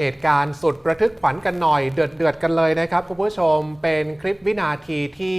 เหตุการณ์สุดระทึกขวัญกันหน่อยเดือดเดือดกันเลยนะครับคุณผู้ชมเป็นคลิปวินาทีที่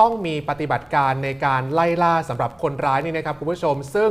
ต้องมีปฏิบัติการในการไล่ล่าสำหรับคนร้ายนี่นะครับคุณผู้ชม ซึ่ง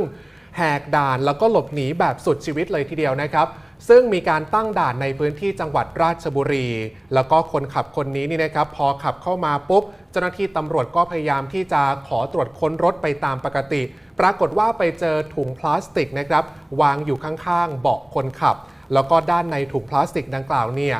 แหกด่านแล้วก็หลบหนีแบบสุดชีวิตเลยทีเดียวนะครับ ซึ่งมีการตั้งด่านในพื้นที่จังหวัดราชบุรี แล้วก็คนขับคนนี้นี่นะครับ พอขับเข้ามาปุ๊บ เจ้าหน้าที่ตำรวจก็พยายามที่จะขอตรวจค้นรถไปตามปกติ ปรากฏว่าไปเจอถุงพลาสติกนะครับวางอยู่ข้างๆ เบาะคนขับ แล้วก็ด้านในถุงพลาสติกดังกล่าวเนี่ย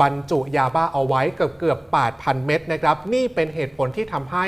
บรรจุยาบ้าเอาไว้เกือบเกือบ8,000 เม็ดนะครับ นี่เป็นเหตุผลที่ทำให้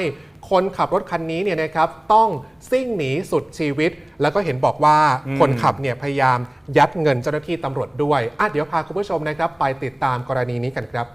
คนขับรถคันนี้เนี่ยนะครับต้องซิ่งหนีสุดชีวิต แล้วก็เห็นบอกว่าคนขับเนี่ยพยายามยัดเงินเจ้าหน้าที่ตำรวจด้วยอะเดี๋ยวพาคุณผู้ชมนะครับ ไปติดตามกรณีนี้กันครับ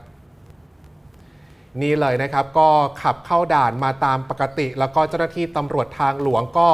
นี่เลยนะครับก็ขับเข้าด่านมาตามปกติ แล้วก็เจ้าหน้าที่ตำรวจทางหลวงก็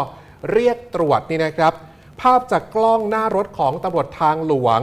เรียกตรวจนี่นะครับ ภาพจากกล้องหน้ารถของตำรวจทางหลวง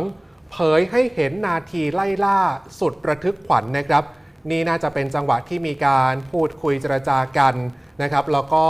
เผยให้เห็นนาทีไล่ล่าสุดระทึกขวัญนะครับ นี่น่าจะเป็นจังหวะที่มีการพูดคุยเจรจากันนะครับ แล้วก็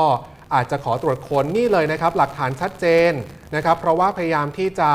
อาจจะขอตรวจค้นนี่เลยนะครับ หลักฐานชัดเจนนะครับ เพราะว่าพยายามที่จะ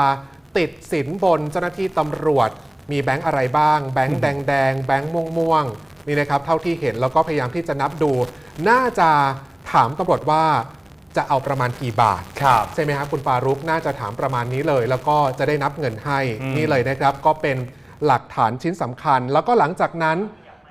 ติดสินบนเจ้าหน้าที่ตำรวจ มีแบงค์อะไรบ้าง แบงค์แดงแดงๆแบงค์ม่วงม่วงๆนี่นะครับเท่าที่เห็นแล้วก็พยายามที่จะนับดู น่าจะถามตำรวจว่า จะเอาประมาณกี่บาท ครับ ใช่ไหมครับคุณปารุกน่าจะถามประมาณนี้เลย แล้วก็จะได้นับเงินให้อืม นี่เลยนะครับ ก็เป็นหลักฐานชิ้นสำคัญ แล้วก็หลังจากนั้น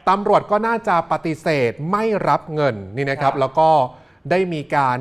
ตำรวจก็น่าจะปฏิเสธไม่รับเงินนี่นะครับ แล้วก็ได้มีการ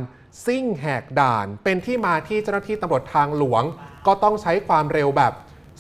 ซิ่งแหกด่าน เป็นที่มาที่เจ้าหน้าที่ตำรวจทางหลวง ก็ต้องใช้ความเร็วแบบ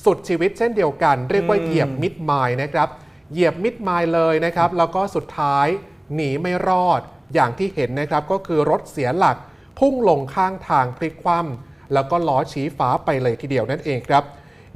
สุดชีวิตเช่นเดียวกัน เรียกว่าอืมเหยียบมิดไมล์นะครับ เหยียบมิดไมล์เลยนะครับ แล้วก็สุดท้ายหนีไม่รอด อย่างที่เห็นนะครับก็คือรถเสียหลัก พุ่งลงข้างทางพลิกคว่ำแล้วก็ล้อชี้ฟ้าไปเลยทีเดียวนั่นเองครับ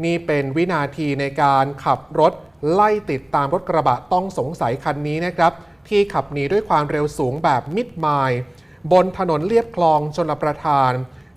นี่เป็นวินาทีในการขับรถไล่ติดตามรถกระบะต้องสงสัยคันนี้นะครับ ที่ขับหนีด้วยความเร็วสูงแบบมิดไมล์บนถนนเลียบคลองชลประทาน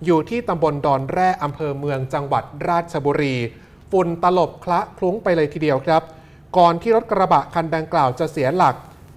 อยู่ที่ตำบลดอนแร่อำเภอเมืองจังหวัดราชบุรี ฝุ่นตลบคละคลุ้งไปเลยทีเดียวครับ ก่อนที่รถกระบะคันดังกล่าวจะเสียหลัก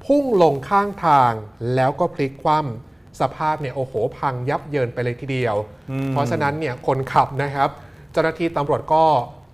พุ่งลงข้างทางแล้วก็พลิกคว่ำสภาพเนี่ยโอ้โห พังยับเยินไปเลยทีเดียว เพราะฉะนั้นเนี่ยคนขับนะครับ เจ้าหน้าที่ตำรวจก็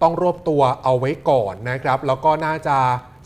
ต้องรวบตัวเอาไว้ก่อนนะครับ แล้วก็น่าจะ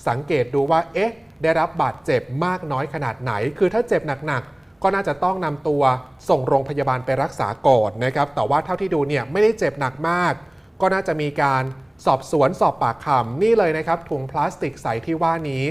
สังเกตดูว่า เอ๊ะ ได้รับบาดเจ็บมากน้อยขนาดไหน คือถ้าเจ็บหนักๆ ก็น่าจะต้องนำตัวส่งโรงพยาบาลไปรักษาก่อนนะครับ แต่ว่าเท่าที่ดูเนี่ยไม่ได้เจ็บหนักมาก ก็น่าจะมีการสอบสวนสอบปากคำนี่เลยนะครับถุงพลาสติกใสที่ว่านี้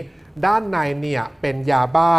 ด้านในเนี่ยเป็นยาบ้า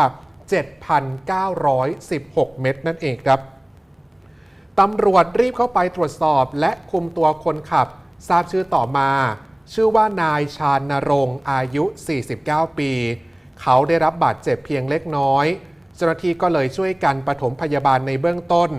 7,916 เม็ดนั่นเองครับตำรวจรีบเข้าไปตรวจสอบและคุมตัวคนขับ ทราบชื่อต่อมา ชื่อว่านายชาญนรงค์อายุ 49 ปี เขาได้รับบาดเจ็บเพียงเล็กน้อยเจ้าหน้าที่ก็เลยช่วยกันปฐมพยาบาลในเบื้องต้น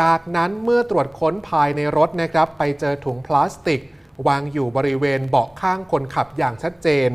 จากนั้นเมื่อตรวจค้นภายในรถนะครับ ไปเจอถุงพลาสติก วางอยู่บริเวณเบาะข้างคนขับอย่างชัดเจน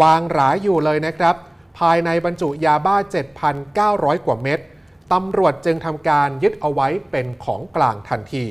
วางหราอยู่เลยนะครับ ภายในบรรจุยาบ้า 7,900 กว่าเม็ดตำรวจจึงทำการยึดเอาไว้เป็นของกลางทันที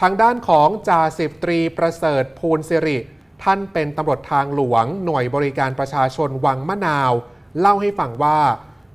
ทางด้านของจ่าสิบตรีประเสริฐภูลสิริ ท่านเป็นตำรวจทางหลวง หน่วยบริการประชาชนวังมะนาว เล่าให้ฟังว่า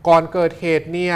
ก่อนเกิดเหตุเนี่ย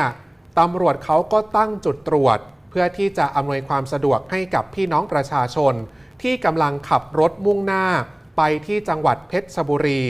ตำรวจเขาก็ตั้งจุดตรวจ เพื่อที่จะอำนวยความสะดวกให้กับพี่น้องประชาชน ที่กำลังขับรถมุ่งหน้า ไปที่จังหวัดเพชรบุรี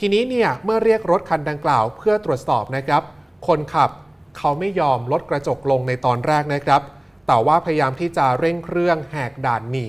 ทีนี้เนี่ยเมื่อเรียกรถคันดังกล่าวเพื่อตรวจสอบนะครับ คนขับเขาไม่ยอมลดกระจกลงในตอนแรกนะครับ แต่ว่าพยายามที่จะเร่งเครื่องแหกด่านหนี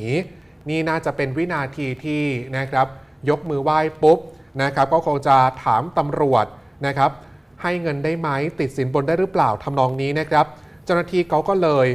นี่น่าจะเป็นวินาทีที่นะครับ ยกมือไหว้ปุ๊บนะครับ ก็คงจะถามตำรวจนะครับ ให้เงินได้ไหมติดสินบนได้หรือเปล่าทำนองนี้นะครับ เจ้าหน้าที่เขาก็เลย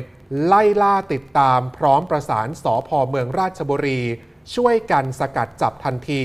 ไล่ล่าติดตามพร้อมประสานสพเมืองราชบุรี ช่วยกันสกัดจับทันที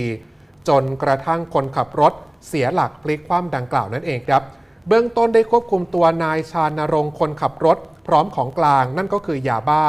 จนกระทั่งคนขับรถเสียหลักพลิกคว่ำดังกล่าวนั่นเองครับ เบื้องต้นได้ควบคุมตัวนายชานรงค์คนขับรถ พร้อมของกลางนั่นก็คือยาบ้า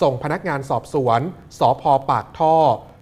ส่งพนักงานสอบสวน สพปากท่อ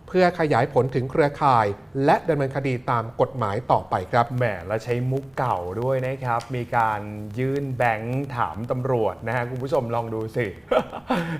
เพื่อขยายผลถึงเครือข่าย และดำเนินคดีตามกฎหมายต่อไปครับ แหมแล้วใช้มุกเก่าด้วยนะครับ มีการยื่นแบงค์ถามตำรวจนะฮะคุณผู้ชมลองดูสิ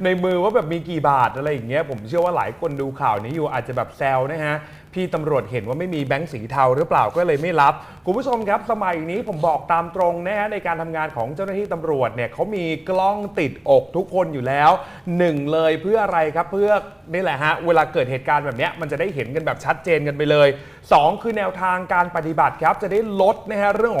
ในมือว่าแบบมีกี่บาทอะไรอย่างเงี้ยผมเชื่อว่าหลายคนดูข่าวนี้อยู่อาจจะแบบแซวนะฮะ พี่ตำรวจเห็นว่าไม่มีแบงค์สีเทาหรือเปล่าก็เลยไม่รับคุณผู้ชมครับสมัยนี้ผมบอกตามตรงนะฮะในการทำงานของเจ้าหน้าที่ตำรวจเนี่ยเขามีกล้องติดอกทุกคนอยู่แล้วหนึ่งเลยเพื่ออะไรครับเพื่อนี่แหละฮะเวลาเกิดเหตุการณ์แบบเนี้ยมันจะได้เห็นกันแบบชัดเจนกันไปเลยสองคือแนวทางการปฏิบัติครับจะได้ลดนะฮะเรื่องข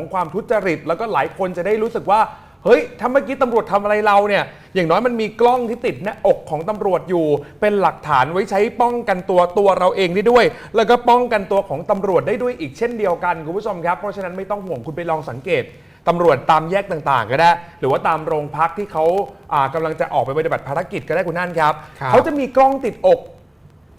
องความทุจริต แล้วก็หลายคนจะได้รู้สึกว่า เฮ้ยถ้าเมื่อกี้ตำรวจทำอะไรเราเนี่ย อย่างน้อยมันมีกล้องที่ติดหน้าอกของตำรวจอยู่ เป็นหลักฐานไว้ใช้ป้องกันตัวตัวเราเองได้ด้วย แล้วก็ป้องกันตัวของตำรวจได้ด้วยอีกเช่นเดียวกันคุณผู้ชมครับ เพราะฉะนั้นไม่ต้องห่วงคุณไปลองสังเกตตำรวจตามแยกต่างๆ ก็ได้ หรือว่าตามโรงพักที่เขาอ่ากำลังจะออกไปปฏิบัติภารกิจก็ได้คุณนั่นครับ ครับ เขาจะมีกล้องติดอก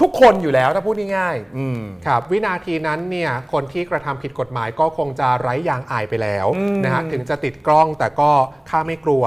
ทุกคนอยู่แล้วถ้าพูดง่ายๆอืม ครับวินาทีนั้นเนี่ยคนที่กระทำผิดกฎหมายก็คงจะไร้ยางอายไปแล้วอืมนะฮะถึงจะติดกล้องแต่ก็ข้าไม่กลัว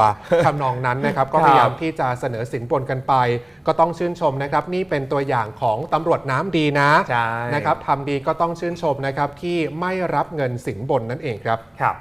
ทำนองนั้นนะครับ ก็ครับพยายามที่จะเสนอสินบนกันไป ก็ต้องชื่นชมนะครับ นี่เป็นตัวอย่างของตำรวจน้ำดีนะใช่ นะครับทำดีก็ต้องชื่นชมนะครับที่ไม่รับเงินสินบนนั่นเองครับ ครับ